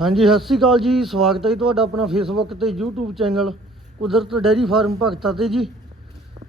ਹਾਂਜੀ, ਸਤਿ ਸ਼੍ਰੀ ਅਕਾਲ ਜੀ। ਸਵਾਗਤ ਹੈ ਜੀ ਤੁਹਾਡਾ ਆਪਣਾ ਫੇਸਬੁੱਕ ਤੇ YouTube channel Kudrat dairy farm Bhagta ਤੇ ਜੀ।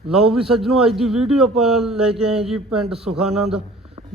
ਲਓ ਵੀ ਸੱਜਣੋ, ਅੱਜ ਦੀ ਵੀਡੀਓ ਆਪਾਂ ਲੈ ਕੇ ਆਏ ਜੀ ਪਿੰਡ ਸੁਖਾਨੰਦ,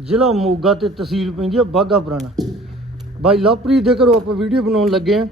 ਜ਼ਿਲ੍ਹਾ ਮੋਗਾ ਤੇ ਤਹਿਸੀਲ ਪੈਂਦੀ ਹੈ ਬਾਗਾ ਪੁਰਾਣਾ। ਬਾਈ ਲਵਪ੍ਰੀਤ ਦੇ ਘਰੋਂ ਆਪਾਂ ਵੀਡੀਓ ਬਣਾਉਣ ਲੱਗੇ ਆ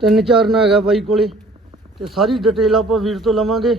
ਤਿੰਨ ਚਾਰ ਨਾ ਹੈਗਾ ਬਾਈ ਕੋਲੇ। ਤੇ ਸਾਰੀ ਡਿਟੇਲ ਆਪਾਂ ਵੀਰ ਤੋਂ ਲਵਾਂਗੇ।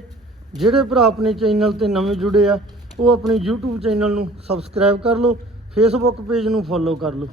ਜਿਹੜੇ ਭਰਾ ਆਪਣੇ ਚੈਨਲ ਤੇ ਨਵੇਂ ਜੁੜੇ ਆ, ਉਹ ਆਪਣੇ YouTube ਚੈਨਲ ਨੂੰ ਸਬਸਕ੍ਰਾਈਬ ਕਰ ਲਓ ਫੇਸਬੁੱਕ ਪੇਜ ਨੂੰ ਫੋਲੋ ਕਰ ਲਓ।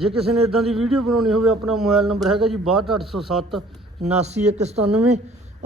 ਜੇ ਕਿਸੇ ਨੇ ਇਦਾਂ ਦੀ ਵੀਡੀਓ ਬਣਾਉਣੀ ਹੋਵੇ ਆਪਣਾ ਮੋਬਾਈਲ ਨੰਬਰ ਹੈਗਾ ਜੀ 62807 79197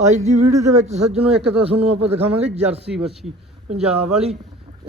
ਅੱਜ ਦੀ ਵੀਡੀਓ ਦੇ ਵਿੱਚ ਸੱਜਣੋ ਇੱਕ ਤਾਂ ਤੁਹਾਨੂੰ ਆਪਾਂ ਦਿਖਾਵਾਂਗੇ ਜਰਸੀ ਬੱਚੀ ਪੰਜਾਬ ਵਾਲੀ।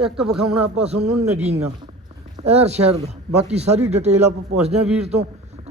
ਇੱਕ ਵਿਖਾਉਣਾ ਆਪਾਂ ਤੁਹਾਨੂੰ ਨਗੀਨਾ ਐਰ ਸ਼ਹਿਰ ਦਾ। ਬਾਕੀ ਸਾਰੀ ਡਿਟੇਲ ਆਪਾਂ ਪੁੱਛਦੇ ਹਾਂ ਵੀਰ ਤੋਂ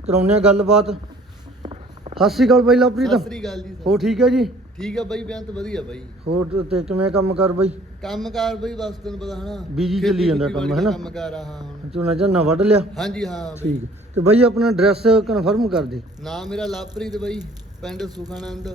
ਕਰਾਉਂਦੇ ਹਾਂ ਗੱਲਬਾਤ। ਸਤਿ ਸ਼੍ਰੀ ਅਕਾਲ ਬਾਈ ਲਵਪ੍ਰੀਤ। ਸਤਿ ਸ੍ਰੀ ਅਕਾਲ ਜੀ ਹੋ ਠੀਕ ਹੈ ਜੀ? ਠੀਕ ਆ ਬਾਈ ਬਿਆਨ ਤਾਂ ਵਧੀਆ ਬਾਈ। ਹੋਰ ਤੇ ਕਿਵੇਂ ਕੰਮ ਕਰ ਬਾਈ? ਕੰਮਕਾਰ ਬਾਈ ਬਸ ਤੈਨੂੰ ਪਤਾ ਹਨਾ। Busy ਖੇਤੀ ਚੱਲੀ ਜਾਂਦਾ ਖੇਤੀਬਾੜੀ ਕੰਮ, ਦਾ ਹਨਾ? ਕੰਮਕਾਰ ਆ ਹਾਂ ਹੁਣ। ਝੋਨਾ ਝਾਨਾ ਵੱਢ ਲਿਆ? ਹਾਂਜੀ ਹਾਂ ਬਾਈ। ਠੀਕ। ਤੇ ਬਾਈ ਆਪਣਾ ਐਡਰੈਸ ਕਨਫਰਮ ਕਰ ਦੇ। ਨਾਮ ਮੇਰਾ ਲਵਪ੍ਰੀਤ ਬਾਈ ਪਿੰਡ ਸੁਖਾਨੰਦ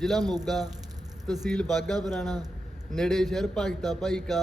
ਜ਼ਿਲ੍ਹਾ ਮੋਗਾ ਤਹਿਸੀਲ ਬਾਗਾ ਪੁਰਾਣਾ ਨੇੜੇ ਸ਼ਹਿਰ ਭਗਤਾ ਭਾਈ ਕਾ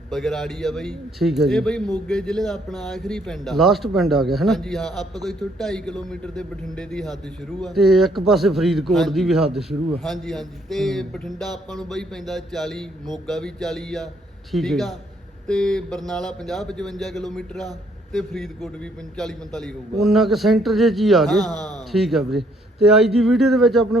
ਬਗਰਾੜੀ ਆ ਬਾਈ। ਠੀਕ ਹੈ ਇਹ ਜੀ ਬਾਈ ਮੋਗੇ ਜ਼ਿਲ੍ਹੇ ਦਾ ਆਪਣਾ ਆਖਰੀ ਪਿੰਡ ਆ। ਲਾਸਟ ਪਿੰਡ ਆ ਗਿਆ ਹੈ ਨਾ? ਹਾਂਜੀ ਹਾਂ ਆਪਾਂ ਤੋਂ ਇੱਥੋਂ 2.5 ਕਿਲੋਮੀਟਰ ਦੇ ਬਠਿੰਡੇ ਦੀ ਹੱਦ ਸ਼ੁਰੂ ਆ। ਤੇ ਇੱਕ ਪਾਸੇ ਫਰੀਦਕੋਟ ਦੀ ਵੀ ਹੱਦ ਸ਼ੁਰੂ ਆ। ਹਾਂਜੀ ਹਾਂਜੀ। ਤੇ ਬਠਿੰਡਾ ਆਪਾਂ ਨੂੰ ਬਾਈ ਪੈਂਦਾ 40 ਮੋਗਾ ਵੀ 40 ਆ। ਠੀਕ ਹੈ ਠੀਕ ਆ? ਤੇ ਬਰਨਾਲਾ 50 55 ਕਿਲੋਮੀਟਰ ਆ। ਤੇ ਫਰੀਦਕੋਟ ਵੀ 40 45 ਹੋਊਗਾ। ਉਹਨਾਂ ਕੇ ਸੈਂਟਰ ਜੇ ਹੀ ਆ ਗਏ। ਹਾਂ। ਠੀਕ ਹੈ ਵੀਰੇ। ਤੇ ਅੱਜ ਦੀ ਵੀਡੀਓ ਦੇ ਵਿੱਚ ਆਪਣੇ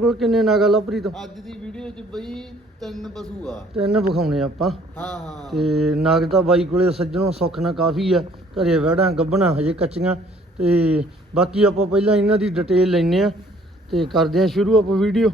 ਕੋਲ ਕਿੰਨੇ ਨਾਗਾ ਲਵਪ੍ਰੀਤ ਅੱਜ ਦੀ ਵੀਡੀਓ 'ਚ ਬਈ ਤਿੰਨ ਪਸ਼ੂ ਆ। ਤਿੰਨ ਵਿਖਾਉਣੇ ਆਪਾਂ। ਹਾਂ ਹਾਂ। ਤੇ ਨਾਗ ਤਾਂ ਬਾਈ ਕੋਲੇ ਸੱਜਣੋਂ ਸੁੱਖ ਨਾ ਕਾਫੀ ਆ। ਘਰੇ ਵੜਾਂ ਗੱਬਣਾ ਹਜੇ ਕੱਚੀਆਂ। ਤੇ ਬਾਕੀ ਆਪਾਂ ਪਹਿਲਾਂ ਇਹਨਾਂ ਦੀ ਡਿਟੇਲ ਲੈਨੇ ਆ ਤੇ ਕਰਦੇ ਆ ਸ਼ੁਰੂ ਆਪਾਂ ਵੀਡੀਓ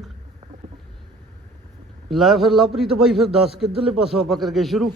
ਲੈ ਫਿਰ ਲਵਪ੍ਰੀਤ ਬਾਈ ਫਿਰ ਦੱਸ ਕਿੱਧਰਲੇ ਪਾਸੋਂ ਆਪਾਂ ਕਰਕੇ ਸ਼ੁਰੂ।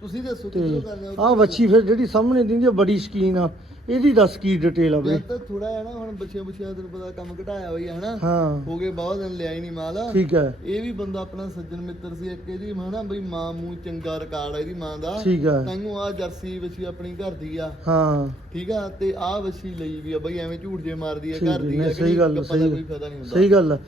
ਤੁਸੀਂ ਦੱਸੋ ਤੇ ਕਿੱਥੋਂ ਕਰਨਾ ਆਹ ਵੱਛੀ ਫਿਰ ਜਿਹੜੀ ਸਾਹਮਣੇ ਦਿੰਦੀ ਆ ਬੜੀ ਸਕੀਨ ਆ। ਇਹਦੀ ਦੱਸ ਕੀ ਡਿਟੇਲ ਆ ਤਾਂ ਥੋੜਾ ਹੈ ਨਾ ਹੁਣ ਬੱਚਿਆਂ ਬੁੱਚਿਆਂ ਤੈਨੂੰ ਪਤਾ ਕੰਮ ਘਟਾਇਆ ਬਈ ਹਨਾ। ਹਾਂ। ਹੋ ਗਏ ਬਹੁਤ ਦਿਨ ਲਿਆ ਹੀ ਨਹੀਂ ਮਾਲ। ਠੀਕ ਹੈ। ਇਹ ਵੀ ਬੰਦਾ ਆਪਣਾ ਸੱਜਣ ਮਿੱਤਰ ਸੀ ਇੱਕ ਇਹਦੀ ਹਨਾ ਬਈ ਮਾਂ ਮੂੰਹ ਚੰਗਾ ਰਿਕਾਰਡ ਆ ਇਹਦੀ ਮਾਂ ਦਾ। ਠੀਕ ਹੈ। ਤਾਂਨੂੰ ਆ ਜਰਸੀ ਬੱਚੀ ਆਪਣੀ ਘਰ ਦੀ ਆ। ਹਾਂ। ਠੀਕ ਆ ਤੇ ਆ ਵੱਛੀ ਲਈ ਵੀ ਆ ਬਈ ਐਵੇਂ ਝੂਠ ਜੇ ਮਾਰਦੀ ਆ ਘਰ ਹੈ, ਦੀ ਆ ਸਹੀ ਗੱਲ, ਸਹੀ ਫਾਇਦਾ ਨਹੀਂ ਹੁੰਦਾ। ਸਹੀ ਗੱਲ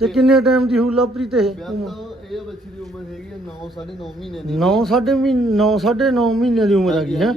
ਤੇ ਕਿੰਨੇ ਟਾਈਮ ਦੀ ਹੋਊ ਲਵਪ੍ਰੀਤ ਇਹ ਇਹ ਬੱਚੀ ਦੀ ਉਮਰ ਹੈਗੀ ਆ 9 9.5 ਮਹੀਨੇ ਦੀ। 9 ਸਾਢੇ ਮਹੀਨੇ 9 ਸਾਢੇ 9 ਮਹੀਨੇ ਦੀ ਉਮਰ ਆ ਗਈ ਹੈ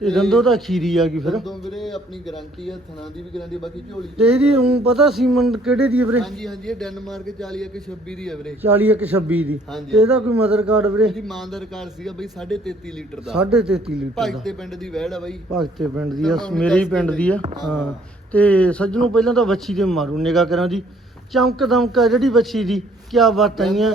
ਤੇ ਦੰਦੋ ਤਾਂ ਖੀਰੀ ਆ ਗਈ ਫਿਰ। ਉਦੋਂ ਵੀਰੇ ਆਪਣੀ ਗਾਰੰਟੀ ਆ ਥਣਾ ਦੀ ਵੀ ਗਾਰੰਟੀ ਬਾਕੀ ਝੋਲੀ ਤੇ ਇਹਦੀ ਊਂ ਪਤਾ ਸੀਮਨ ਕਿਹੜੇ ਦੀ ਆ ਵੀਰੇ? ਹਾਂਜੀ ਹਾਂਜੀ ਇਹ ਡੈਨਮਾਰਕ 40 ਆ ਕਿ 26 ਦੀ ਆ ਵੀਰੇ। 40 ਇੱਕ 26 ਦੀ। ਤੇ ਇਹਦਾ ਕੋਈ ਮਦਰ ਕਾਰਡ ਵੀਰੇ? ਇਹਦੀ ਮਾਂ ਦਾ ਰਿਕਾਰਡ ਸੀਗਾ ਬਈ 33.5 ਲੀਟਰ ਦਾ। 33.5 ਲੀਟਰ ਦਾ। ਭਗਤੇ ਪਿੰਡ ਦੀ ਵਹਿੜ ਆ ਬਈ। ਭਗਤੇ ਪਿੰਡ ਦੀ ਆ ਮੇਰੇ ਹੀ ਪਿੰਡ ਦੀ ਆ। ਦਿੰਦੇ। ਹਾਂ। ਤੇ ਸੱਜਣੋਂ ਪਹਿਲਾਂ ਤਾਂ ਵੱਛੀ ਦੇ ਮਾਰੂ ਨਿਗਾ ਕਰਾਂ ਦੀ ਚਮਕ ਦਮਕ ਆ ਜਿਹੜੀ ਵੱਛੀ ਦੀ। ਕਿਆ ਬਾਤਾਂ ਆਈਆਂ।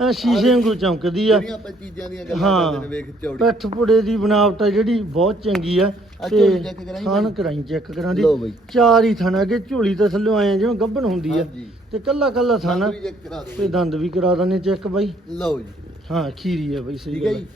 ਐ ਸ਼ੀਸ਼ੇ ਵਾਂਗੂ ਚਮਕਦੀ ਆ। ਜਿਹੜੀਆਂ ਆਪਾਂ ਚੀਜ਼ਾਂ ਦੀਆਂ ਗੱਲਾਂ ਹਾਂ। ਕਰਦੇ ਨੇ ਵੇਖ ਚੌੜੀ। ਪਿੱਠ ਪੁੜੇ ਦੀ ਬਣਾਵਟ ਆ ਜਿਹੜੀ ਬਹੁਤ ਚੰਗੀ ਆ। ਆ ਤੇ ਝੋਲੀ check ਕਰਾਈ ਥਣ ਬਾਈ? ਕਰਾਈ ਚੈੱਕ ਕਰਾਂ ਦੀ ਲਓ ਬਈ। ਚਾਰ ਹੀ ਥਣ ਅਗੇ ਝੋਲੀ ਤਾਂ ਥੱਲੇ ਆਏ ਜਿਵੇਂ ਗੱਭਣ ਹੁੰਦੀ ਆ। ਹਾਂਜੀ। ਤੇ ਕੱਲਾ ਕੱਲਾ ਥਣ ਆ। ਸਾਨੂੰ ਵੀ ਚੈੱਕ ਕਰਾ ਦਿਓ ਤੇ ਦੰਦ ਵੀ ਕਰਾ ਦਨੇ ਚੈੱਕ ਬਾਈ। ਲਓ ਜੀ। ਹਾਂ ਖੀਰੀ ਆ ਬਾਈ ਸਹੀ ਠੀਕ ਹੈ ਗੱਲ ਜੀ।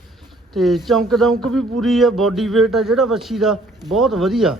ਤੇ ਚਮਕ ਦਮਕ ਵੀ ਪੂਰੀ ਆ ਬਾਡੀ weight ਆ ਜਿਹੜਾ ਵੱਛੀ ਦਾ ਬਹੁਤ ਵਧੀਆ।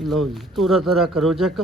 ਲਓ ਜੀ ਤੋਰਾ ਤਰਾ ਕਰੋ ਚੈੱਕ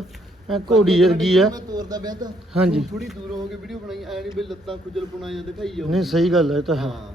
ਐ ਘੋੜੀ ਵਰਗੀ ਆ। ਮੈਂ ਤੋਰਦਾ ਪਿਆ ਤਾਂ ਹਾਂਜੀ। ਥੋੜੀ ਦੂਰ ਹੋ ਕੇ ਵੀਡੀਓ ਬਣਾਈ ਐ ਨਹੀਂ ਬਈ ਲੱਤਾਂ ਖੁਜਲ ਪੁਣਾ ਜਾਂ ਦਿਖਾਈ ਜਾਓ ਨਹੀਂ ਸਹੀ ਗੱਲ ਹੈ ਇਹ ਤਾਂ ਹੈ। ਹਾਂ।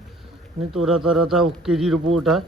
ਨਹੀਂ ਤੋਰਾ ਤਰਾ ਤਾਂ ਓਕੇ ਦੀ ਰਿਪੋਰਟ ਆ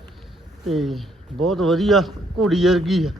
ਤੇ ਬਹੁਤ ਵਧੀਆ ਘੋੜੀ ਵਰਗੀ ਆ।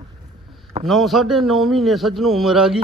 9 9.5 ਮਹੀਨੇ ਸੱਜਣੋਂ ਉਮਰ ਆ ਗਈ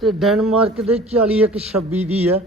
ਤੇ ਡੈਨਮਾਰਕ ਦੇ 40 ਇੱਕ 26 ਦੀ ਆ।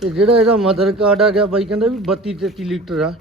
ਤੇ ਜਿਹੜਾ ਇਹਦਾ ਮਦਰ ਕਾਰਡ ਆ ਗਿਆ ਬਾਈ ਕਹਿੰਦਾ ਵੀ 32 33 ਲੀਟਰ ਆ।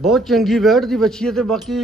ਬਹੁਤ ਚੰਗੀ ਵੈਟ ਦੀ ਬੱਚੀ ਹੈ ਤੇ ਬਾਕੀ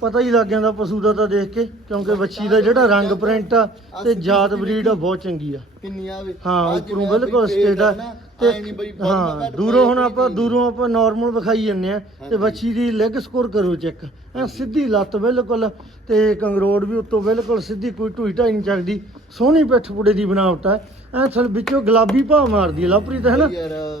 ਪਤਾ ਹੀ ਲੱਗ ਜਾਂਦਾ ਪਸ਼ੂ ਦਾ ਤਾਂ ਦੇਖ ਕੇ ਕਿਉਂਕਿ ਬੱਚੀ ਦਾ ਜਿਹੜਾ ਰੰਗ ਪ੍ਰਿੰਟ ਆ ਤੇ ਜਾਤ ਬਰੀਡ ਆ ਬਹੁਤ ਚੰਗੀ ਆ। ਕਿੰਨੀ ਆਵੇ ਹਾਂ ਆਹ ਉੱਪਰੋਂ ਬਿਲਕੁਲ ਸਟੇਟ ਆ। ਐਂ ਬਈ ਹਾਂ ਘੱਟ ਦੂਰੋਂ ਹੁਣ ਆਪਾਂ। ਦੂਰੋਂ ਆਪਾਂ ਨਾਰਮਲ ਵਿਖਾਈ ਜੰਨੇ ਆ ਤੇ। ਬੱਚੀ ਦੀ ਲੈਗ ਸਕੋਰ ਕਰੋ ਚੈੱਕ ਐ ਸਿੱਧੀ ਲੱਤ ਬਿਲਕੁਲ ਤੇ ਕੰਗਰੋੜ ਵੀ ਉੱਤੋਂ ਬਿਲਕੁਲ ਸਿੱਧੀ ਕੋਈ ਢੂਈ ਢਾਈ ਨਹੀਂ ਚੱਕਦੀ ਸੋਹਣੀ ਪਿੱਠ ਪੁੜੇ ਦੀ ਬਣਾਵਟ ਆ ਐ ਥਲ ਵਿੱਚੋਂ ਗੁਲਾਬੀ ਭਾਅ ਮਾਰਦੀ ਹੈ ਲਵਪ੍ਰੀਤ ਹੈ ਨਾ ਯਾਰ ਹਾਂ।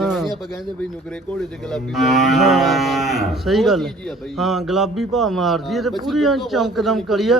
ਜਿਵੇਂ ਨੀ ਆਪਾਂ ਕਹਿੰਦੇ ਬਈ ਨੁਕਰੇ ਘੋੜੇ ਤੇ ਗੁਲਾਬੀ ਹਾਂ ਸਹੀ ਗੱਲ ਹੀ। ਹਾਂ ਗੁਲਾਬੀ ਭਾਅ ਮਾਰਦੀ ਹੈ ਤੇ ਹਾਂ, ਪੂਰੀ ਐਂ ਦੁੱਧ ਚਮਕਦਮ ਕਲੀ।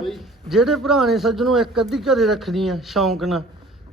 ਜਿਹੜੇ ਭਰਾ ਨੇ ਸੱਜਣੋਂ ਇੱਕ ਅੱਧੀ ਘਰੇ ਰੱਖਣੀ ਆ ਸ਼ੌਂਕ ਨਾਲ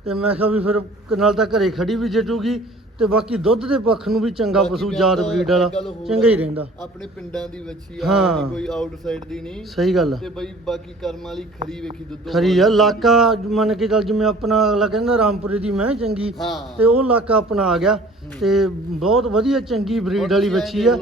ਤੇ ਮੈਂ ਕਿਹਾ ਵੀ ਫਿਰ ਨਾਲ ਤਾਂ ਘਰੇ ਖੜੀ ਵੀ ਜੇਜੂਗੀ ਤੇ ਬਾਕੀ ਦੁੱਧ ਦੇ ਪੱਖ ਨੂੰ ਵੀ ਚੰਗਾ ਪਸ਼ੂ ਜਾਤ ਬਰੀਡ ਵਾਲਾ ਚੰਗਾ ਹੀ ਰਹਿੰਦਾ। ਆਪਣੇ ਪਿੰਡਾਂ ਦੀ ਵੱਛੀ ਆ ਕੋਈ ਆਊਟਸਾਈਡ ਦੀ ਨਹੀਂ। ਸਹੀ ਗੱਲ ਤੇ ਬਈ ਬਾਕੀ ਕਰਮ ਵਾਲੀ ਖਰੀ ਵੇਖੀ ਦੁੱਧੋਂ ਖਰੀ ਆ ਇਲਾਕਾ ਮੰਨ ਕੇ ਚੱਲ ਜਿਵੇਂ ਆਪਣਾ ਅਗਲਾ ਕਹਿੰਦਾ ਰਾਮਪੁਰੇ ਦੀ ਮੈਂ ਚੰਗੀ ਤੇ ਉਹ ਇਲਾਕਾ ਆਪਣਾ ਆ ਗਿਆ। ਤੇ ਬਹੁਤ ਵਧੀਆ ਚੰਗੀ ਬਰੀਡ ਵਾਲੀ ਤੁਸੀਂ ਆ।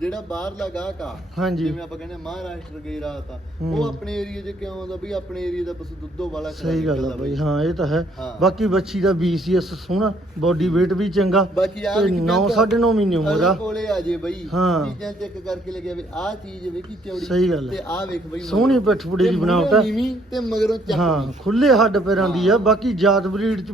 ਜਿਹੜਾ ਬਾਹਰਲਾ ਗਾਹਕ ਆ ਹਾਂਜੀ ਜਿਵੇਂ ਆਪਾਂ ਕਹਿੰਦੇ ਆ, ਮਹਾਰਾਸ਼ਟਰ ਗਈ ਰਾਤ ਆ। ਉਹ ਆਪਣੇ ਏਰੀਆ 'ਚ ਕਿਉਂ ਆਉਂਦਾ ਵੀ ਆਪਣੇ ਏਰੀਆ ਦਾ ਪਸ਼ੂ ਦੁੱਧੋ ਵਾਲਾ ਖਰਾ ਸਹੀ ਗੱਲ ਆ ਬਾਈ ਹਾਂ ਇਹ ਤਾਂ ਹੈ ਹਾਂ। ਬਾਕੀ ਬੱਚੀ ਦਾ BCS ਸੋਹਣਾ ਬਾਡੀ weight ਵੀ ਚੰਗਾ ਬਾਕੀ ਆ ਤੇ 9 9.5 ਮਹੀਨੇ ਉਮਰ ਆ ਕੋਲੇ ਆ ਜੇ ਬਈ ਹਾਂ। ਚੀਜ਼ਾਂ ਚੈੱਕ ਕਰਕੇ ਲੱਗਿਆ ਵੀ ਆਹ ਚੀਜ਼ ਵੇਖੀ ਚੌੜੀ ਸਹੀ ਗੱਲ ਆ। ਤੇ ਆਹ ਵੇਖ ਬਈ ਸੋਹਣੀ। ਪਿੱਠ ਪੁੜੀ ਦੀ ਬਣਾਵਟ ਆ। ਨੀਵੀਂ ਤੇ ਮਗਰੋਂ ਚੱਕ ਹਾਂ ਖੁੱਲੇ ਹੱਡ ਪੈਰਾਂ ਦੀ ਆ। ਬਾਕੀ ਜਾਤ ਬਰੀਡ ਚ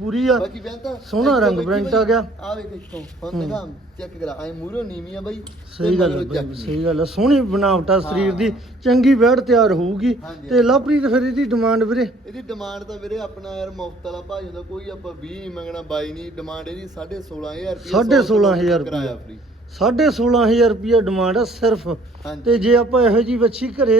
ਪੂਰੀ ਆ ਬਾਕੀ ਬੈਂਤਾ ਸੋਹਣਾ ਰੰਗ ਪ੍ਰਿੰਟ ਆ ਗਿਆ। ਆ ਵੇਖ ਇੱਥੋਂ ਹੁਣ। ਦਿਖਾ ਚੈੱਕ ਕਰਾ। ਐ ਮੂਹਰੋਂ ਨੀਵੀਂ ਆ ਬਈ ਸਹੀ ਗੱਲ ਹੈ ਬਾਈ, ਸਹੀ ਗੱਲ ਹੈ ਸੋਹਣੀ ਬਣਾਵਟ ਆ ਸਰੀਰ ਦੀ। ਚੰਗੀ ਵੈੜ ਤਿਆਰ ਹੋਊਗੀ। ਹਾਂਜੀ। ਤੇ ਲਵਪ੍ਰੀਤ ਫਿਰ ਇਹਦੀ ਡਿਮਾਂਡ ਵੀਰੇ? ਇਹਦੀ ਡਿਮਾਂਡ ਤਾਂ ਵੀਰੇ ਆਪਣਾ ਯਾਰ ਮੁਫਤ ਵਾਲਾ ਭਾਈ ਹੁੰਦਾ ਕੋਈ ਆਪਾਂ 20 ਨਹੀਂ ਮੰਗਣਾ 22 ਨਹੀਂ। ਡਿਮਾਂਡ ਇਹਦੀ 16500 ਰੁਪਏ ਸਾਢੇ ਸੋਲਾਂ ਹਜ਼ਾਰ ਕਰਾਇਆ। ਫ੍ਰੀ 16500 ਰੁਪਏ ਡਿਮਾਂਡ ਆ ਸਿਰਫ। ਹਾਂਜੀ। ਤੇ ਜੇ ਆਪਾਂ ਇਹੋ ਜੀ ਵੱਛੀ ਘਰੇ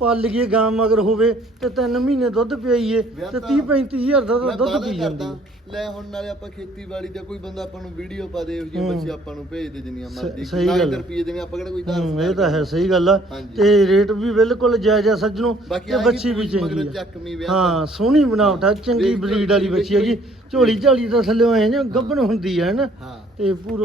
ਪਾਲ ਲਈਏ ਗਾਂ ਮਗਰ ਹੋਵੇ ਤੇ 3 ਮਹੀਨੇ ਦੁੱਧ ਪਿਆਈਏ ਵਿਆਹ ਤੇ ਤਾਂ 30 35000 ਦਾ ਤਾਂ ਮੈਂ ਦੁੱਧ ਵਾਅਦਾ ਪੀ ਜਾਂਦੀ ਕਰਦਾ, ਹੈ। ਲੈ ਹੁਣ ਨਾਲੇ ਆਪਾਂ ਖੇਤੀਬਾੜੀ ਦਾ ਕੋਈ ਬੰਦਾ ਆਪਾਂ ਨੂੰ ਵੀਡੀਓ ਪਾ ਦੇ ਜੀ ਹੂੰ। ਬੱਚੇ ਆਪਾਂ ਨੂੰ ਭੇਜ ਦੇ ਜਿੰਨੀਆਂ ਮਰਜ਼ੀ ਸਹੀ ਗੱਲ। ਰੁਪਏ ਜਿਵੇਂ ਆਪਾਂ ਕਿਹੜਾ ਕੋਈ ਹੂੰ ਦੱਸ ਇਹ ਤਾਂ ਹੈ ਸਹੀ ਗੱਲ ਆ। ਹਾਂਜੀ। ਤੇ ਰੇਟ ਵੀ ਬਿਲਕੁਲ ਜਾਇਜ਼ ਆ ਸੱਜਣੋ ਬਾਕੀ ਤੇ ਆਹ ਬੱਚੀ ਵੀ ਮਗਰੋਂ ਚੰਗੀ ਆ ਚੱਕਵੀਂ ਵਿਆਹ ਹਾਂ ਸੋਹਣੀ ਬਣਾਵਟ ਆ ਚੰਗੀ ਲਓ, ਬਰੀਡ ਵਾਲੀ ਬੱਚੀ ਹੈਗੀ। ਝੋਲੀ ਝਾਲੀ ਤਾਂ ਥੱਲੇ ਐ ਜਾਂ ਗੱਭਣ ਹੁੰਦੀ ਹੈ ਨਾ? ਹਾਂ। ਤੇ ਪੂਰਾ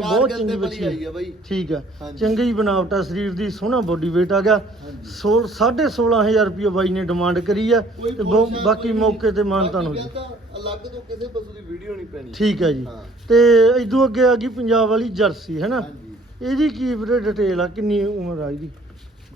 ਬਹੁਤ ਕਾਰਗਲ ਚੰਗੀ ਤੇ ਆਈ ਹੈ। ਆ ਬਾਈ। ਠੀਕ ਆ। ਹਾਂਜੀ। ਚੰਗੀ ਹੀ ਬਣਾਵਟ ਆ ਸਰੀਰ ਦੀ ਸੋਹਣਾ ਬੋਡੀ weight ਆ ਗਿਆ। ਹਾਂਜੀ। ਸੋ 16500 ਰੁਪਏ ਬਾਈ ਨੇ ਡਿਮਾਂਡ ਕਰੀ ਆ ਕੋਈ ਤੇ ਬਹੁ- ਬਾਕੀ ਕੋਈ ਮੌਕੇ ਤੇ ਮਾਨਤਾਨ ਹੋ ਜੀ ਅਲੱਗ ਤੋਂ ਕਿਸੇ ਪਸ਼ੂ ਦੀ ਵੀਡੀਓ ਨਹੀਂ ਪੈਣੀ। ਠੀਕ ਹੈ ਜੀ। ਹਾਂ। ਤੇ ਇਦੋਂ ਅੱਗੇ ਆ ਗਈ ਪੰਜਾਬ ਵਾਲੀ ਜਰਸੀ ਹੈ ਨਾ? ਹਾਂਜੀ। ਇਹਦੀ ਕੀ ਵੀਰੇ ਡਿਟੇਲ ਆ? ਕਿੰਨੀ ਉਮਰ ਆ ਇਹਦੀ?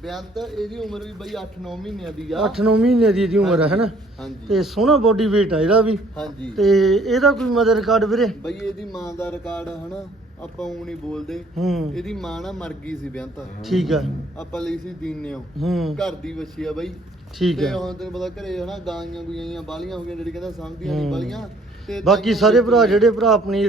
ਬਿਆਨ ਤਾਂ ਇਹਦੀ ਉਮਰ ਵੀ ਬਈ 8-9 ਮਹੀਨਿਆਂ ਦੀ ਆ। 8-9 ਮਹੀਨੇ ਦੀ ਇਹਦੀ ਉਮਰ ਹੈ ਨਾ ਹਾਂਜੀ। ਤੇ ਸੋਹਣਾ ਬੋਡੀ weight ਆ ਇਹਦਾ ਵੀ। ਹਾਂਜੀ। ਤੇ ਇਹਦਾ ਕੋਈ ਮਦਰ ਕਾਰਡ ਵੀਰੇ? ਬਈ ਇਹਦੀ ਮਾਂ ਦਾ ਰਿਕਾਰਡ ਹਨਾ? ਆਪਾਂ ਉਹ ਨਹੀਂ ਬੋਲਦੇ। ਹੂੰ। ਇਹਦੀ ਮਾਂ ਨਾ ਮਰ ਗਈ ਸੀ ਬਿਆਨ ਤਾਂ। ਠੀਕ ਆ। ਆਪਾਂ ਲਈ ਸੀ ਦੀਨਿਓ ਹੂੰ। ਘਰ ਦੀ ਬੱਚੀ ਆ ਬਈ। ਠੀਕ ਤੇ ਆ। ਹੁਣ ਤੈਨੂੰ ਪਤਾ ਘਰੇ ਹਨਾ ਗਾਈਆਂ ਗੁਈਆਂ ਬਾਲੀਆਂ ਹੋ ਗਈਆਂ ਜਿਹੜੀ ਕਹਿੰਦਾ ਸਮਝਦੀਆਂ ਨਹੀਂ ਹੂੰ। ਬਾਲੀਆਂ। ਤੇ ਬਾਕੀ ਸਾਰੇ ਭਰਾ ਜਿਹੜੇ ਭਰਾ ਆਪਣੀ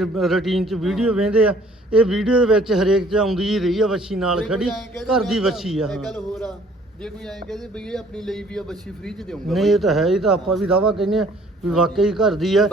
ਰੁਟੀਨ ਚ ਵੀਡੀਓ ਵੇਖਦੇ ਆ ਇਹ ਵੀਡੀਓ ਦੇ ਵਿੱਚ ਹਰੇਕ ਚ ਆਉਂਦੀ ਹੀ ਰਹੀ ਆ ਬੱਚੀ ਨਾਲ ਖੜੀ ਕਹੇ ਘਰ ਦੀ ਬੱਚੀ ਆ ਇਹ ਹਾਂ। ਗੱਲ ਹੋਰ ਆ ਜੇ ਕੋਈ ਐਂ ਕਹਦੇ ਬਈ ਇਹ ਆਪਣੀ ਲਈ ਵੀ ਆ ਬੱਚੀ ਫ੍ਰੀ ਚ ਦੇਊਂਗਾ ਨਹੀਂ ਇਹ ਤਾਂ ਹੈ ਇਹ ਤਾਂ ਆਪਾਂ ਵੀ ਦਾਵਾ ਕਹਿੰਦੇ ਆ ਵੀ ਵਾਕਈ ਘਰ ਦੀ ਆ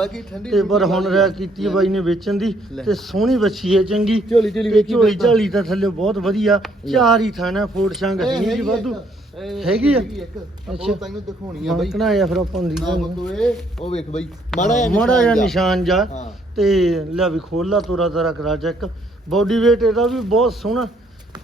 ਤੇ ਪਰ ਹੁਣ ਰਿਆ। ਕੀਤੀ ਬਾਈ ਨੇ ਵੇਚਣ ਦੀ। ਤੇ ਸੋਹਣੀ ਬੱਚੀ ਹੈ ਚੰਗੀ ਝੋਲੀ ਝੋਲੀ ਝੋਲੀ ਤਾਂ। ਝਾਲੀ ਤਾਂ ਥੱਲੇ ਬਹੁਤ ਵਧੀਆ ਚਾਰ ਹੀ ਥਾਣਾ ਫੋੜ ਸੰਗ ਇਹ ਹੈ ਜੀ ਵਾਧੂ ਹੈਗੀ ਆ? ਅੱਛਾ। ਅੱਛਾ ਤੈਨੂੰ ਦਿਖਾਉਣੀ ਆ ਬਈ। ਮੰਕਣਾ ਆ ਫਿਰ ਆਪਾਂ ਨੂੰ ਦੀ ਨਾ ਦਾਂਗੇ। ਬੱਤੂ ਇਹ ਉਹ ਵੇਖ ਬਈ। ਮਾੜਾ ਜਿਹਾ ਮਾੜਾ ਜਿਹਾ। ਨਿਸ਼ਾਨ ਜਾ। ਹਾਂ। ਤੇ ਲੈ ਵੀ ਖੋਲਾ ਤੋਰਾ ਤਾਰਾ ਕਰਾ ਚੈੱਕ। ਬਾਡੀ weight ਇਹਦਾ ਵੀ ਬਹੁਤ ਸੋਹਣਾ।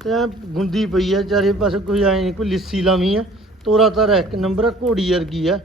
ਤੇ ਐਂ ਗੁੰਦੀ ਪਈ ਆ ਚਾਰੇ ਪਾਸੇ ਕੋਈ ਐ ਨਹੀਂ ਕੋਈ ਲਿੱਸੀ ਲਾਵੀਂ ਆ। ਤੋਰਾ ਤਾਰਾ ਇੱਕ ਨੰਬਰ ਆ ਘੋੜੀ ਵਰਗੀ ਆ।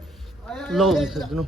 ਲਓ ਵੀ ਸੱਜਣੋ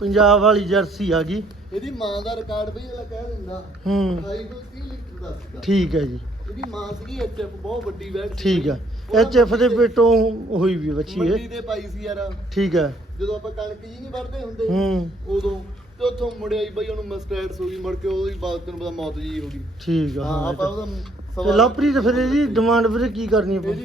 ਪੰਜਾਬ ਵਾਲੀ ਜਰਸੀ ਆ ਗਈ। ਇਹਦੀ ਮਾਂ ਦਾ ਰਿਕਾਰਡ ਬਈ ਇਹਦਾ ਕਹਿ ਦਿੰਦਾ। ਹੂੰ। 28 ਤੋਂ 30 ਲੀਟਰ ਦਾ ਸੀਗਾ। ਠੀਕ ਹੈ ਜੀ। ਇਹਦੀ ਮਾਂ ਸੀਗੀ ਐਚਐਫ ਬਹੁਤ ਵੱਡੀ ਵੈਟ ਸੀ ਠੀਕ। ਆ। ਉਹ ਐਚ ਐਫ ਦੇ ਪੇਟੋਂ ਹੋਈ ਵੀ ਬੱਚੀ ਮੰਡੀ ਹੈ ਦੇ ਪਾਈ ਸੀ ਯਾਰ। ਠੀਕ ਹੈ ਜਦੋਂ ਆਪਾਂ ਕਣਕ ਜੀ ਨਹੀਂ ਵੜਦੇ ਹੁੰਦੇ ਹੂੰ। ਉਦੋਂ। ਤੇ ਉੱਥੋਂ ਮੁੜਿਆ ਹੀ ਬਈ ਉਹਨੂੰ ਮਸਟੈਟਸ ਹੋ ਗਈ ਮੁੜ ਕੇ ਉਹਦੀ ਬਾਤ ਤੈਨੂੰ ਪਤਾ ਮੌਤ ਜੀ ਹੋ ਗਈ। ਠੀਕ ਆ ਹਾਂ ਆਪਾਂ। ਉਹਦਾ ਤੇ ਸਵਾਲ- ਲਾਪਰੀ ਤੇ ਫਿਰ ਇਹਦੀ ਡਿਮਾਂਡ ਵੀਰੇ ਕੀ ਕਰਨੀ ਆਪਾਂ? ਇਹਦੀ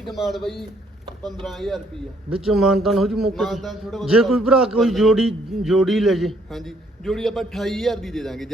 ਡਿਮਾਂਡ ਬਈ 15000 ਰੁਪਈਆ। ਵਿੱਚੋਂ ਮਾਨਤਾਨ ਹੋ ਜੀ ਮੌਕੇ ਜੇ। ਕੋਈ ਭਰਾ ਕੋਈ ਜੋੜੀ ਜੋੜੀ ਲੈ ਜੇ। ਹਾਂਜੀ ਜੋੜੀ ਆਪਾਂ 28000 ਦੀ ਦੇ ਦਾਂਗੇ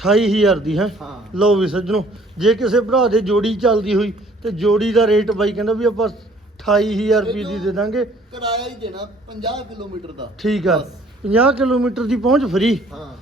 28000 ਦੀ ਹੈ। ਹਾਂ। ਲਓ ਵੀ ਸੱਜਣੋ ਜੇ ਕਿਸੇ ਭਰਾ ਦੇ ਜੋੜੀ ਚੱਲਦੀ ਹੋਈ ਤੇ ਜੋੜੀ ਦਾ ਰੇਟ ਬਾਈ ਕਹਿੰਦਾ ਵੀ ਆਪਾਂ 28000 ਰੁਪਏ ਦੀ ਦੇ ਦਾਂਗੇ। ਕਿਰਾਇਆ ਹੀ ਦੇਣਾ 50 ਕਿਲੋਮੀਟਰ ਦਾ। ਠੀਕ ਆ ਬਸ। 50 ਕਿਲੋਮੀਟਰ ਦੀ ਪਹੁੰਚ ਫਰੀ। ਹਾਂ।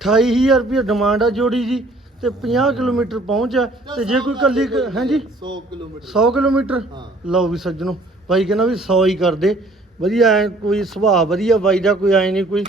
28000 ਰੁਪਏ ਡਿਮਾਂਡ ਆ ਜੋੜੀ ਦੀ ਤੇ 50 ਕਿਲੋਮੀਟਰ ਪਹੁੰਚ ਆ। ਤੇ ਜੇ ਕੋਈ ਕੱਲੀ ਹਾਂਜੀ 100 ਕਿਲੋਮੀਟਰ। 100 ਕਿਲੋਮੀਟਰ? ਹਾਂ। ਲਓ ਵੀ ਸੱਜਣੋ ਬਾਈ ਕਹਿੰਦਾ ਵੀ 100 ਹੀ ਕਰ ਦੇ ਵਧੀਆ ਐ ਕੋਈ ਸੁਭਾਅ ਵਧੀਆ ਬਾਈ ਦਾ ਕੋਈ ਐ ਨਹੀਂ ਕੋਈ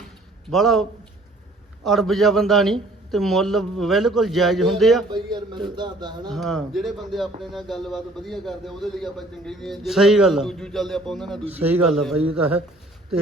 ਬੜਾ ਅੜਬ ਜਿਹਾ ਬੰਦਾ ਨਹੀਂ। ਤੇ ਮੁੱਲ ਬਿਲਕੁਲ ਜਾਇਜ਼ ਹੁੰਦੇ ਆ। ਬਈ ਯਾਰ ਮੈਨੂੰ ਦੱਸਦਾ ਹਨਾ। ਹਾਂ। ਜਿਹੜੇ ਬੰਦੇ ਆਪਣੇ ਨਾਲ ਗੱਲਬਾਤ ਵਧੀਆ ਕਰਦੇ ਆ, ਉਹਦੇ ਲਈ ਆਪਾਂ ਚੰਗੇ ਨਹੀਂ ਆ। ਜਿਹੜੇ ਸਹੀ ਗੱਲ ਆ। ਦੂਜੂ ਚੱਲਦੇ ਆਪਾਂ ਉਹਨਾਂ ਨਾਲ ਦੂਜੂ ਸਹੀ ਗੱਲ ਆ। ਬਾਈ ਇਹ ਤਾਂ ਹੈ। ਤੇ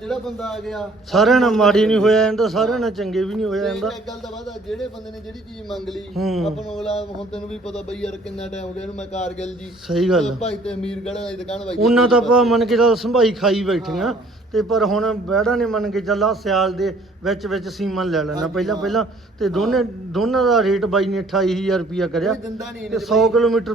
ਜਿਹੜਾ ਬੰਦਾ ਆ ਗਿਆ ਸਾਰਿਆਂ ਨਾਲ ਮਾੜੀ ਨਹੀਂ ਹੋਇਆ ਜਾਂਦਾ ਸਾਰਿਆਂ ਨਾਲ ਚੰਗੇ ਵੀ ਨਹੀਂ ਹੋਇਆ ਜਾਂਦਾ ਇੱਕ ਗੱਲ ਦਾ ਵਾਦਾ ਜਿਹੜੇ ਬੰਦੇ ਨੇ ਜਿਹੜੀ ਚੀਜ਼ ਮੰਗ ਲਈ। ਆਪਾਂ ਨੂੰ ਅਗਲਾ ਹੁਣ ਤੈਨੂੰ ਵੀ ਪਤਾ ਬਈ ਯਾਰ ਕਿੰਨਾ ਟਾਈਮ ਹੋ ਗਿਆ ਇਹਨੂੰ ਮੈਂ ਕਾਰਗਿਲ ਜੀ ਸਹੀ ਗੱਲ। ਭਾਈ ਤੇ ਅਮੀਰਗੜ੍ਹ ਦੀ ਦੁਕਾਨ ਬਾਈ ਉਹਨਾਂ ਤਾਂ ਆਪਾਂ ਮੰਨ ਕੇ ਚੱਲ ਸੰਭਾਈ ਖਾਈ ਬੈਠੀਆਂ। ਤੇ ਪਰ ਹੁਣ ਬੈੜਾ ਨੇ ਮੰਨ ਕੇ ਚੱਲ ਸਿਆਲ ਦੇ ਵਿੱਚ ਵਿੱਚ ਸੀਮਨ ਲੈ ਲੈਣਾ ਪਹਿਲਾਂ। ਪਹਿਲਾਂ ਤੇ ਦੋਨੇ ਦੋਨਾਂ ਦਾ ਰੇਟ ਬਾਈ ਨੇ 28000 ਰੁਪਿਆ ਕਰਿਆ ਤੇ 100 ਕਿਲੋਮੀਟਰ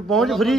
ਪਹੁੰਚ ਫਰੀ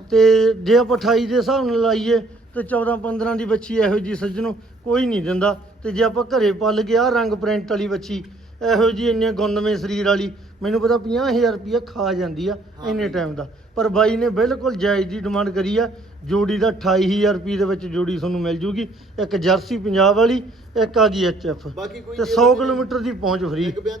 ਤੇ ਜੇ ਆਪਾਂ 28 ਦੇ ਹਿਸਾਬ ਨਾਲ ਲਾਈਏ ਤੇ 14 15 ਦੀ ਬੱਚੀ ਇਹੋ ਜੀ ਸੱਜਣੋ ਕੋਈ ਨਹੀਂ ਦਿੰਦਾ। ਤੇ ਜੇ ਆਪਾਂ ਘਰੇ ਪੱਲ ਕੇ ਆ ਰੰਗ ਪ੍ਰਿੰਟ ਵਾਲੀ ਬੱਚੀ ਇਹੋ ਜੀ ਇੰਨੇ ਗੁੰਦਵੇਂ ਸਰੀਰ ਵਾਲੀ ਮੈਨੂੰ ਪਤਾ 50000 ਰੁਪਇਆ ਖਾ ਜਾਂਦੀ ਆ ਹਾਂ ਇੰਨੇ। ਟਾਈਮ ਦਾ। ਪਰ ਬਾਈ ਨੇ ਬਿਲਕੁਲ ਜਾਇਜ਼ ਦੀ ਡਿਮਾਂਡ ਕਰੀ ਆ। ਜੋੜੀ ਦਾ 28000 ਰੁਪਏ ਦੇ ਵਿੱਚ ਜੋੜੀ ਤੁਹਾਨੂੰ ਮਿਲ ਜੂਗੀ। ਇੱਕ ਜਰਸੀ ਪੰਜਾਬ ਵਾਲੀ ਇੱਕ ਆ ਗਈ ਐਚਐਫ ਤੇ ਜੇ 100 ਬੰਦੇ- ਕਿਲੋਮੀਟਰ ਦੀ ਪਹੁੰਚ ਫਰੀ ਇੱਕ ਬਿਆਨ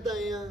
ਤਾਂ ਆਏ ਆ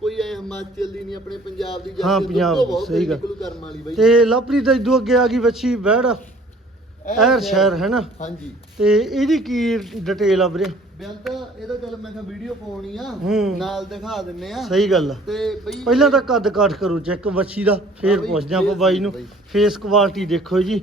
ਕੋਈ ਐ ਹਿਮਾਚਲ ਦੀ ਨਹੀਂ ਆਪਣੇ ਪੰਜਾਬ ਦੀ ਹਾਂ, ਜਾਂਦੀ ਪੰਜਾਬ ਦੀ, ਸਹੀ ਗੱਲ। ਤੇ ਲਾਪਰੀ ਤਾਂ ਇਦੋਂ ਅੱਗੇ ਆ ਗਈ ਬੱਚੀ ਬੈੜ। ਐਰ ਸ਼ਹਿਰ ਹੈ ਨਾ ਹਾਂਜੀ। ਤੇ ਇਹਦੀ ਕੀ ਡਿਟੇਲ ਆ ਵੀਰੇ? ਬਿਆਨ ਤਾਂ ਇਹਦਾ ਚੱਲ ਮੈਂ ਕਿਹਾ ਵੀਡੀਓ ਪਾਉਣੀ ਆ ਹੂੰ। ਨਾਲ ਦਿਖਾ ਦਿੰਨੇ ਆ। ਸਹੀ ਗੱਲ ਆ। ਤੇ ਬਈ ਪਹਿਲਾਂ ਤਾਂ ਕੱਦ ਕਾਠ ਕਰੋ ਚੈੱਕ ਵੱਛੀ ਦਾ ਫੇਰ ਹਾਂ ਬਈ, ਪੁੱਛਦੇ ਆਪਾਂ ਬਾਈ ਨੂੰ। ਬਈ। ਫੇਸ ਕੁਆਲਿਟੀ ਦੇਖੋ ਜੀ।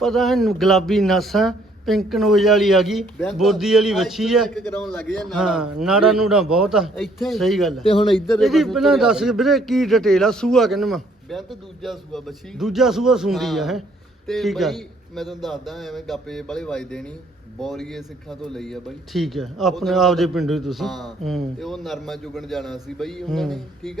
ਪਤਾ ਹੈ ਗੁਲਾਬੀ ਨਾਸਾਂ ਪਿੰਕ ਨੋਜ਼ ਵਾਲੀ ਆ ਗਈ ਤਾਂ ਬੋਦੀ ਵਾਲੀ ਆਹ ਵੱਛੀ ਇੱਥੋਂ ਹੈ ਚੈੱਕ ਕਰਾਉਣ ਲੱਗ ਜਾ ਹਾਂ ਨਾੜਾ। ਨੂੜਾ ਬਹੁਤ ਆ। ਇੱਥੇ ਹੀ। ਸਹੀ ਗੱਲ ਤੇ ਆ ਹੁਣ ਇੱਧਰ ਇਹਦੀ ਪਾਸੇ ਪਹਿਲਾਂ ਦੱਸ ਬਈ। ਵੀਰੇ ਕੀ ਡਿਟੇਲ ਆ ਸੂਆ ਕਹਿੰਦੇ ਮੈਂ ਬਿਆਨ ਤਾਂ ਦੂਜਾ ਸੂਆ ਬੱਚੀ ਦੂਜਾ ਸੂਆ ਸੁੰਦੀ ਆ ਹਾਂ। ਹੈ। ਤੇ ਠੀਕ ਆ। ਬਈ ਮੈਂ ਤੁਹਾਨੂੰ ਦੱਸਦਾ ਐਵੇਂ ਗੱਪੇ ਵਾਲੇ ਵੱਜਦੇ ਨਹੀਂ ਬੌਰੀਏ ਸਿੱਖਾਂ ਤੋਂ ਲਈ ਆ ਬਈ ਠੀਕ ਹੈ ਆਪਣੇ ਆਪ ਦੇ ਪਿੰਡੋਂ ਹੀ ਤੁਸੀਂ ਹਾਂ ਹੂੰ ਤੇ ਉਹ ਨਰਮਾ ਚੁਗਣ ਜਾਣਾ ਸੀ ਬਈ ਉਹਨਾਂ ਨੇ। ਠੀਕ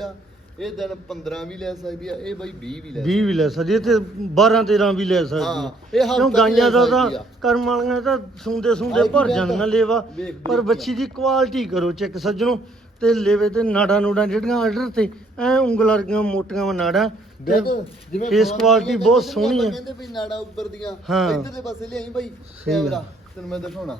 ਆ ਇਹ ਦਿਨ 15 ਵੀ ਲੈ ਸਕਦੀ ਆ ਇਹ ਬਈ 20 ਵੀ ਲੈ 20 ਵੀ ਲੈ ਸਕਦੀ ਹੈ ਤੇ 12 13 ਵੀ ਲੈ ਸਕਦੀ ਹਾਂ, ਹੈ ਇਹ ਹਫ਼ਤਾ ਕਿਉਂ ਗਾਈਆਂ ਦਾ ਤਾਂ ਸਕਦੀ ਆ। ਕਰਮ ਵਾਲੀਆਂ ਤਾਂ ਸੁੰਦੇ ਸੁੰਦੇ ਭਰ ਜਾਂਦੀਆਂ ਕਹਿੰਦਾ? ਲੇਵਾ ਵੇਖ- ਪਰ ਬੱਚੀ ਦੀ ਕੁਆਲਿਟੀ ਕਰੋ ਚੈੱਕ ਸੱਜਣੋ ਤੇ ਲੇਵੇ ਤੇ ਨਾੜਾਂ ਨੂੜਾਂ ਜਿਹੜੀਆਂ ਆਰਡਰ ਤੇ ਐ ਉਂਗਲਾਂ ਵਰਗੀਆਂ ਮੋਟੀਆਂ ਨਾੜਾਂ ਤੇ ਬਿਆਨ ਜਿਵੇਂ ਫੇਸ ਕੁਆਲਿਟੀ ਬਹੁਤ ਸੋਹਣੀ ਹੈ ਕਹਿੰਦੇ ਵੀ ਨਾੜਾ ਉੱਪਰ ਦੀਆਂ ਹਾਂ। ਇੱਧਰਲੇ ਪਾਸੇ ਲਿਆਈ ਬਈ ਕੈਮਰਾ ਤੈਨੂੰ ਮੈਂ ਦਿਖਾਉਣਾ।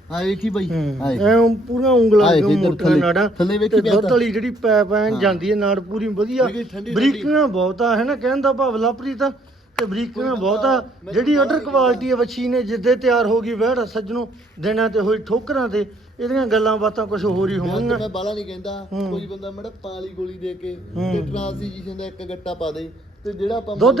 ਹਾਂ ਵੇਖੀ ਬਈ ਹਾਂ। ਐ ਪੂਰੀਆਂ ਉਂਗਲਾਂ ਆਏ ਵਰਗੀਆਂ ਇੱਧਰ ਮੋਟੀਆਂ ਥੱਲੇ- ਨਾੜਾਂ ਥੱਲੇ ਵੇਖੀ ਤੇ ਪਿਆ ਦੁੱਧ ਤਾਂ। ਵਾਲੀ ਜਿਹੜੀ ਪੈਪ ਐ। ਜਾਂਦੀ ਹੈ ਨਾੜ ਪੂਰੀ ਵਧੀਆ। ਠੰਡੀ- ਠੰਡੀ- ਬਰੀਕੀਆਂ ਬਹੁਤ ਆ ਹੈ ਨਾ ਕਹਿਣ ਦਾ ਭਾਵ ਲਾਪਰੀ ਤਾਂ ਤੇ ਬਰੀਕੀਆਂ ਬਹੁਤ ਆ। ਜਿਹੜੀ ਆਰਡਰ ਕੁਆਲਿਟੀ ਹੈ ਵੱਛੀ ਨੇ ਜਿੱਦੇ ਤਿਆਰ ਹੋ ਗਈ ਵਹਿੜ ਸੱਜਣੋ ਦਿਨਾਂ ਤੇ ਹੋਈ ਠੋਕਰਾਂ ਤੇ। ਇਹਦੀਆਂ ਗੱਲਾਂ ਬਾਤਾਂ ਕੁਝ ਹੋਰ ਹੀ ਹੋਣਗੀਆਂ। ਮੈਂ ਬਾਲਾ ਨਹੀਂ ਕਹਿੰਦਾ। ਕੋਈ ਬੰਦਾ ਮੜਾ ਪਾਲੀ ਗੋਲੀ ਦੇ ਕੇ। ਤੇ ਟ੍ਰਾਂਸੀਜੀਸ਼ਨ ਦਾ ਇੱਕ ਗੱਟਾ ਪਾ ਦੇ ਤੇ ਜਿਹੜਾ ਆਪਾਂ ਦੁੱਧ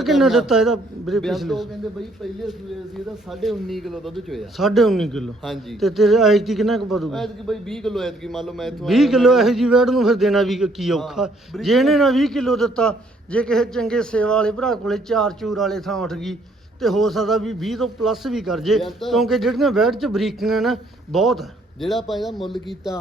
ਕਿੰਨਾ ਦਿੱਤਾ ਇਹਦਾ ਵੀਰੇ ਪਿਛਲੇ? ਤੋਂ ਕਹਿੰਦੇ ਬਈ ਪਹਿਲੇ ਸੂਏ ਸੀ ਇਹਦਾ 19.5 ਕਿਲੋ ਦੁੱਧ ਚੋਇਆ। 19.5 ਕਿਲੋ? ਹਾਂਜੀ। ਤੇ ਤੇਰੇ ਐਤਕੀ ਕਿੰਨਾ ਕੁ ਪਦੂਗਾ ਐਤਕੀ ਬਈ 20 ਕਿਲੋ ਐਤਕੀ ਮੰਨ ਲਓ ਮੈਂ ਇੱਥੋਂ 20 ਆਇਆ ਕਿਲੋ ਇਹੋ ਜੀ ਵੈੜ ਨੂੰ ਫਿਰ ਦੇਣਾ ਵੀ ਕੀ ਔਖਾ। ਜੇ ਇਹਨੇ ਨਾ 20 ਕਿਲੋ ਦਿੱਤਾ ਜੇ ਕਿਸੇ ਚੰਗੇ ਸੇਵਾ ਵਾਲੇ ਭਰਾ ਕੋਲੇ ਚਾਰ ਚੂਰ ਵਾਲੇ ਥਾਂ ਉੱਠ ਗਈ ਤੇ ਹੋ ਸਕਦਾ ਵੀ 20 ਤੋਂ ਪਲੱਸ ਵੀ ਕਰ ਜੇ ਕਿਉਂਕਿ ਜਿਹੜੀਆਂ ਵੈੜ ਚ ਬਰੀਕੀਆਂ ਨਾ ਬਹੁਤ ਆ। ਜਿਹੜਾ ਆਪਾਂ ਇਹਦਾ ਮੁੱਲ ਕੀਤਾ।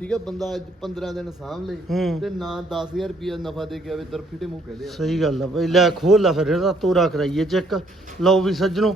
ਠੀਕ ਹੈ ਬੰਦਾ ਅੱਜ 15 ਦਿਨ ਸਾਂਭ ਲੇ ਹੂੰ। ਤੇ ਨਾ 10000 ਰੁਪਇਆ ਨਫਾ ਦੇ ਕੇ ਆਵੇ ਦਰਫੀਟੇ ਮੂੰਹ ਕਹਦੇ ਆ। ਸਹੀ ਗੱਲ ਆ ਬਈ ਲੈ ਖੋਲ ਲਾ ਫਿਰ ਇਹਦਾ ਤੋਰਾ ਕਰਾਈਏ ਚੈੱਕ। ਲਓ ਵੀ ਸੱਜਣੋ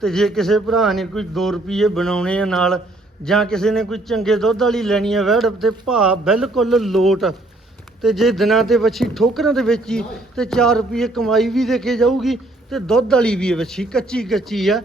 ਤੇ ਜੇ ਕਿਸੇ ਭਰਾ ਨੇ ਕੋਈ 2 ਰੁਪਏ ਬਣਾਉਣੇ ਆ ਨਾਲ ਜਾਂ ਕਿਸੇ ਨੇ ਕੋਈ ਚੰਗੇ ਦੁੱਧ ਵਾਲੀ ਲੈਣੀ ਆ ਵੈੜ ਤੇ ਭਾ ਬਿਲਕੁਲ ਲੋਟ। ਤੇ ਜੇ ਦਿਨਾਂ ਤੇ ਵੱਛੀ ਠੋਕਰਾਂ ਦੇ ਵਿੱਚ ਹੀ ਤੇ 4 ਰੁਪਏ ਕਮਾਈ ਵੀ ਦੇ ਕੇ ਜਾਊਗੀ ਤੇ ਦੁੱਧ ਵਾਲੀ ਵੀ ਹੈ ਵੱਛੀ ਕੱਚੀ ਕੱਚੀ ਆ।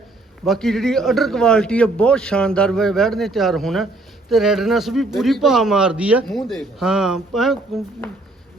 ਬਾਕੀ ਜਿਹੜੀ ਅਡਰ ਕੁਆਲਿਟੀ ਆ ਬਹੁਤ ਸ਼ਾਨਦਾਰ ਵੈੜ ਨੇ ਤਿਆਰ ਹੋਣਾ ਤੇ ਰੈਡਨੈਸ ਵੀ ਪੂਰੀ ਭਾ ਮਾਰਦੀ ਆ। ਮੂੰਹ ਦੇਖ ਹਾਂ ਐਂ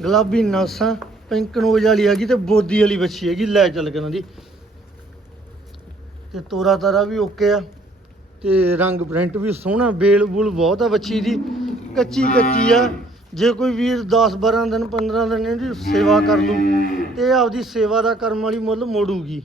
ਗੁਲਾਬੀ ਨਾਸਾਂ ਪਿੰਕ ਨੋਜ਼ ਵਾਲੀ ਹੈਗੀ ਤੇ ਬੋਦੀ ਵਾਲੀ ਬੱਚੀ ਹੈਗੀ ਲੈ ਚੱਲ ਕੇ ਉਹਨਾਂ ਦੀ। ਤੇ ਤੋਰਾ ਤਾਰਾ ਵੀ ਓਕੇ ਆ ਤੇ ਰੰਗ ਪ੍ਰਿੰਟ ਵੀ ਸੋਹਣਾ ਬੇਲ ਬੁਲ ਬਹੁਤ ਆ ਬੱਚੀ ਦੀ ਕੱਚੀ ਕੱਚੀ ਆ। ਜੇ ਕੋਈ ਵੀਰ 10 12 ਦਿਨ 15 ਦਿਨ ਇਹਦੀ ਸੇਵਾ ਕਰ ਲੂ ਤੇ ਇਹ ਆਪਦੀ ਸੇਵਾ ਦਾ ਕਰਮ ਵਾਲੀ ਮੁੱਲ ਮੋੜੂਗੀ।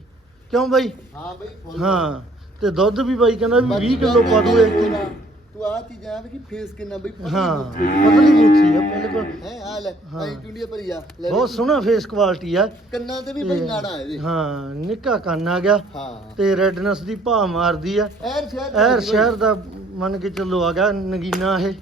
ਕਿਉਂ ਬਾਈ? ਹਾਂ ਬਈ ਫੁੱਲ ਹਾਂ ਤੇ ਦੁੱਧ ਵੀ ਬਾਈ ਕਹਿੰਦਾ ਵੀ ਬਾਕੀ 20 ਕਿਲੋ ਪਾ ਦੂ ਇਹ ਤੂੰ ਆ ਚੀਜ਼ਾਂ ਆ ਕਿ ਫੇਸ ਕਿੰਨਾ ਬਈ ਹਾਂ ਪਤਲੀ ਬੂਥੀ ਆ ਬਿਲਕੁਲ ਹੈ ਆ ਲੈ ਹਾਂ। ਆਈ ਚੁੰਡੀਆਂ ਭਰੀ ਆ ਲੈ ਬਹੁਤ। ਸੋਹਣਾ ਫੇਸ ਕੁਆਲਿਟੀ ਆ। ਕੰਨਾਂ ਤੇ ਵੀ ਬਈ ਨਾੜਾ ਇਹਦੇ। ਹਾਂ ਨਿੱਕਾ ਕੰਨ ਆ ਗਿਆ। ਹਾਂ। ਤੇ ਰੈਡਨੈਸ ਦੀ ਭਾ ਮਾਰਦੀ ਆ। ਐਰ ਸ਼ਹਿਰ ਐਰ ਸ਼ਹਿਰ ਦਾ ਮੰਨ ਕੇ ਚੱਲੋ ਆ ਗਿਆ ਨਗੀਨਾ ਇਹ।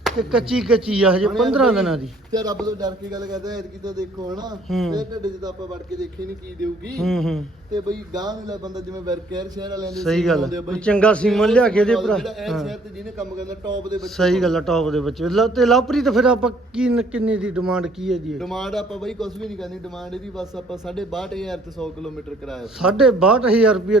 ਤੇ ਕੱਚੀ ਕੱਚੀ ਆ ਹਜੇ 15 ਦਿਨਾਂ ਦੀ ਤੇ ਰੱਬ ਤੋਂ ਡਰ ਕੇ ਗੱਲ ਕਰਦਾ ਐਤਕੀ ਤਾਂ ਦੇਖੋ ਹਨਾ ਹੂੰ। ਤੇ ਢੱਡੇ 'ਚ ਤਾਂ ਆਪਾਂ ਵੜ ਕੇ ਦੇਖੇ ਨਹੀਂ ਕੀ ਦੇਊਗੀ ਹੂੰ ਹੂੰ ਤੇ ਬਈ ਗਾਂ ਨੂੰ ਲੈ ਬੰਦਾ ਜਿਵੇਂ ਵਰਕਰ ਸ਼ਹਿਰ ਵਾਲਿਆਂ ਦੇ ਸਹੀ ਸੀਮਨ ਗੱਲ ਆ। ਹੁੰਦੇ ਆ ਬਈ। ਕੋਈ ਚੰਗਾ ਸੀਮਨ ਲਿਆ ਕੇ ਇਹਦੇ ਭਰਾ। ਜਿਹੜਾ ਐਰ ਹਾਂ। ਸ਼ਹਿਰ ਤੇ ਜਿਹਨੇ ਕੰਮ ਕਰਦਾ ਟੌਪ ਦੇ ਬੱਚੇ ਸਹੀ ਗੱਲ ਆ ਟੌਪ ਦੇ ਬੱਚੇ ਲ- ਤੇ ਲਾਪਰੀ ਤੇ ਫਿਰ ਆਪਾਂ ਕੀ ਕਿੰਨੇ ਦੀ ਡਿਮਾਂਡ ਕੀ ਹੈ ਜੀ ਡਿਮਾਂਡ ਆਪਾਂ ਬਈ ਕੁਝ ਵੀ ਨਹੀਂ ਕਰਨੀ ਡਿਮਾਂਡ ਇਹਦੀ ਬਸ ਆਪਾਂ 62500 ਤੇ 100 ਕਿਲੋਮੀਟਰ ਕਰਾਇਆ ਸਾਢੇ 62000 ਰੁਪਏ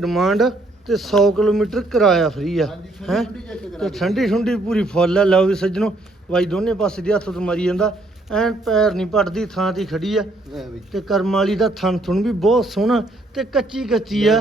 ਡਿਮਾਂਡ ਤੇ 100 ਕਿਲੋਮੀਟਰ ਕਿਰਾਇਆ ਫ੍ਰੀ ਆ ਹੈ? ਤੇ ਠੰਡੀ ਠੰਡੀ ਪੂਰੀ ਫੁੱਲ ਆ ਲਓ ਵੀ ਸੱਜਣੋ ਬਾਈ ਦੋਨੇ ਪਾਸੇ ਦੀ ਹੱਥ ਤੋਂ ਮਾਰੀ ਜਾਂਦਾ। ਐਨ ਪੈਰ ਨਹੀਂ ਪੜਦੀ ਥਾਂ ਤੇ ਖੜੀ ਆ। ਤੇ ਕਰਮ ਵਾਲੀ ਦਾ ਥਣ ਥੁਣ ਵੀ ਬਹੁਤ ਸੋਹਣਾ ਤੇ ਕੱਚੀ ਕੱਚੀ ਆ।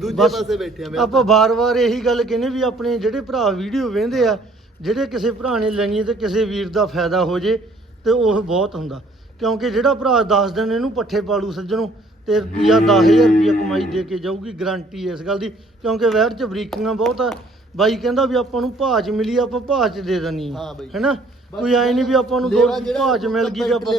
ਦੂਜੇ ਪਾਸੇ ਬੈਠੇ ਆ ਮੈਂ ਆਪਾਂ ਵਾਰ-ਵਾਰ ਇਹੀ ਗੱਲ ਕਹਿੰਦੇ ਵੀ ਆਪਣੇ ਜਿਹੜੇ ਭਰਾ ਵੀਡੀਓ ਵੇਖਦੇ ਆ ਜਿਹੜੇ ਕਿਸੇ ਭਰਾ ਨੇ ਲੈਣੀ ਤੇ ਕਿਸੇ ਵੀਰ ਦਾ ਫਾਇਦਾ ਹੋ ਜੇ ਤੇ ਉਹ ਬਹੁਤ ਹੁੰਦਾ। ਕਿਉਂਕਿ ਜਿਹੜਾ ਭਰਾ 10 ਦਿਨ ਇਹਨੂੰ ਪੱਠੇ ਪਾਲੂ ਸੱਜਣੋ ਤੇ ਰੁਪਿਆ 10000 ਰੁਪਿਆ ਕਮਾਈ ਦੇ ਕੇ ਜਾਊਗੀ ਗਾਰੰਟੀ ਇਸ ਗੱਲ ਦੀ ਕਿਉਂਕਿ ਵੈਰ ਚ ਬਰੀਕੀਆਂ ਬਹੁਤ ਆ। ਬਾਈ ਕਹਿੰਦਾ ਵੀ ਆਪਾਂ ਨੂੰ ਭਾਅ ਚ ਮਿਲੀ ਆਪਾਂ ਭਾਅ ਚ ਦੇ ਹਾਂ ਬਈ। ਹੈਨਾ? ਕੋਈ ਐ ਨਹੀਂ ਵੀ ਆਪਾਂ ਨੂੰ ਦੋ ਲੇਵਾ ਜਿਹੜਾ ਚ ਮਿਲ ਗਈ ਤੇ ਆਪਾਂ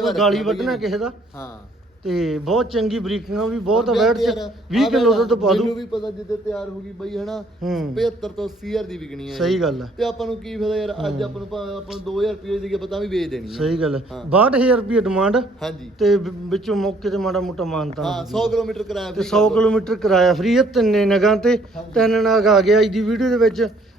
ਕੋਈ ਗਾਲੀ ਵੱਢਣਾ ਕਿਸੇ ਦਾ। ਹਾਂ। ਤੇ ਬਹੁਤ ਚੰਗੀ ਬਰੀਕੀਆਂ ਵੀ ਬਹੁਤ ਵੈਰ ਚ ਯਾਰ, 20 ਆਹ ਕਿਲੋ ਦੁੱਧ ਪਾ ਦੂ ਮੈਨੂੰ ਵੀ ਪਤਾ ਜਿੱਦੇ ਤਿਆਰ ਹੋ ਗਈ ਬਈ ਹਨਾ? ਹੂੰ। 75 ਤੋਂ 80000 ਦੀ ਵਿਕਣੀ ਹੈ ਸਹੀ ਗੱਲ ਤੇ ਆਪਾਂ ਨੂੰ ਕੀ ਫਾਇਦਾ ਯਾਰ ਅੱਜ ਆਪਾਂ ਨੂੰ ਆਪਾਂ ਨੂੰ 2000 ਰੁਪਏ ਦੀ ਪਤਾ ਵੀ ਵੇਚ ਦੇਣੀ ਸਹੀ ਗੱਲ ਹੈ। ਹਾਂ। 62000 ਰੁਪਏ ਡਿਮਾਂਡ ਹਾਂਜੀ। ਤੇ ਵਿੱਚੋਂ ਮੌਕੇ ਤੇ ਮਾੜਾ ਮੋਟਾ ਮਾਨਤਾ ਹਾਂ 100 ਕਿਲੋਮੀਟਰ ਕਰਾਇਆ ਤੇ 100 ਕਿਲੋਮੀਟਰ ਕਿਰਾਇਆ ਫ੍ਰੀ ਹੈ ਤਿੰਨੇ ਨਗਾਂ ਤੇ। ਤਿੰਨ ਨਗ ਆ ਗਿਆ ਅੱਜ ਦੀ ਵੀਡੀਓ ਦੇ ਵਿੱਚ।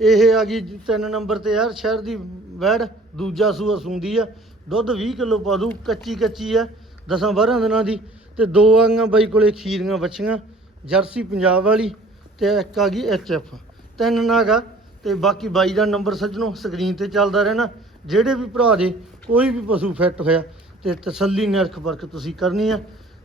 ਇਹ ਆ ਗਈ ਤਿੰਨ ਨੰਬਰ ਤੇ ਯਾਰ ਸ਼ਹਿਰ ਦੀ ਵੈੜ ਦੂਜਾ ਸੂਆ ਸੁੰਦੀ ਆ। ਦੁੱਧ 20 ਕਿਲੋ ਪਾ ਦੂ ਕੱਚੀ ਕੱਚੀ ਆ। ਦਸਾਂ 12 ਦਿਨਾਂ ਦੀ ਤੇ ਦੋ ਆਂਗਾਂ ਬਾਈ ਕੋਲੇ ਖੀਰੀਆਂ ਬੱਚੀਆਂ, ਜਰਸੀ ਪੰਜਾਬ ਵਾਲੀ ਤੇ ਇੱਕ ਆ ਗਈ ਐਫ ਤਿੰਨ ਨਗ ਆ ਤੇ ਬਾਕੀ ਬਾਈ ਦਾ ਨੰਬਰ ਸੱਜਣੋ, ਸਕਰੀਨ ਤੇ ਚੱਲਦਾ ਰਹਿਣਾ। ਜਿਹੜੇ ਵੀ ਭਰਾ ਦੇ ਕੋਈ ਵੀ ਪਸ਼ੂ ਫਿੱਟ ਹੋਇਆ ਤੇ ਤਸੱਲੀ ਨਿਰਖ ਪਰਖ ਤੁਸੀਂ ਕਰਨੀ ਆ।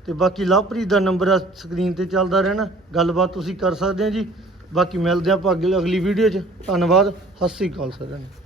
ਤੇ ਬਾਕੀ ਲਵਪ੍ਰੀਤ ਦਾ ਨੰਬਰ ਆ, ਸਕਰੀਨ ਤੇ ਚੱਲਦਾ ਰਹਿਣਾ। ਗੱਲਬਾਤ ਤੁਸੀਂ ਕਰ ਸਕਦੇ ਆ ਜੀ। ਬਾਕੀ ਮਿਲਦੇ ਆਪਾਂ ਅਗਲੀ ਅਗਲੀ ਵੀਡੀਓ 'ਚ। ਧੰਨਵਾਦ। ਸਤਿ ਸ੍ਰੀ ਅਕਾਲ ਸਾਰਿਆਂ ਨੂੰ।